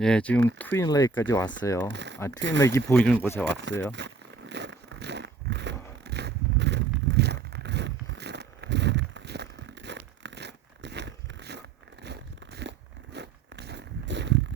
예, 지금 트윈레이까지 왔어요. 아, 트윈레이크 보이는 곳에 왔어요.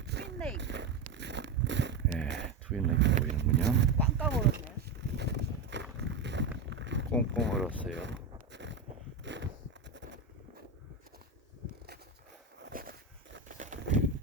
트윈레이크 예, 트윈레이크 보이는군요. 꽝꽝 얼었네. 꽁꽁 얼었어요.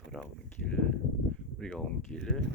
돌아오는 길, 우리가 온 길,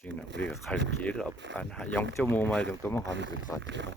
지금 우리가 갈 길, 한 0.5마일 정도만 가면 될 것 같아요.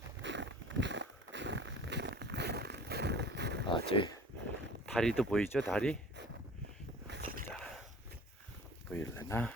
아, 저기, 다리도 보이죠, 다리? 자, 보일래나?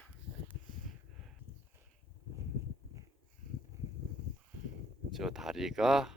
저 다리가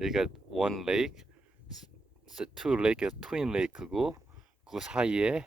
여기가 원 레이크, 투 레이크, 트윈 레이크고 그 사이에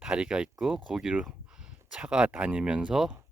다리가 있고 거기를 차가 다니면서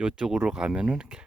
이쪽으로 가면은 캠-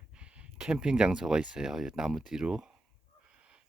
캠핑 장소가 있어요. 이 나무 뒤로.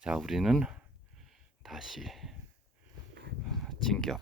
자, 우리는 다시 진격.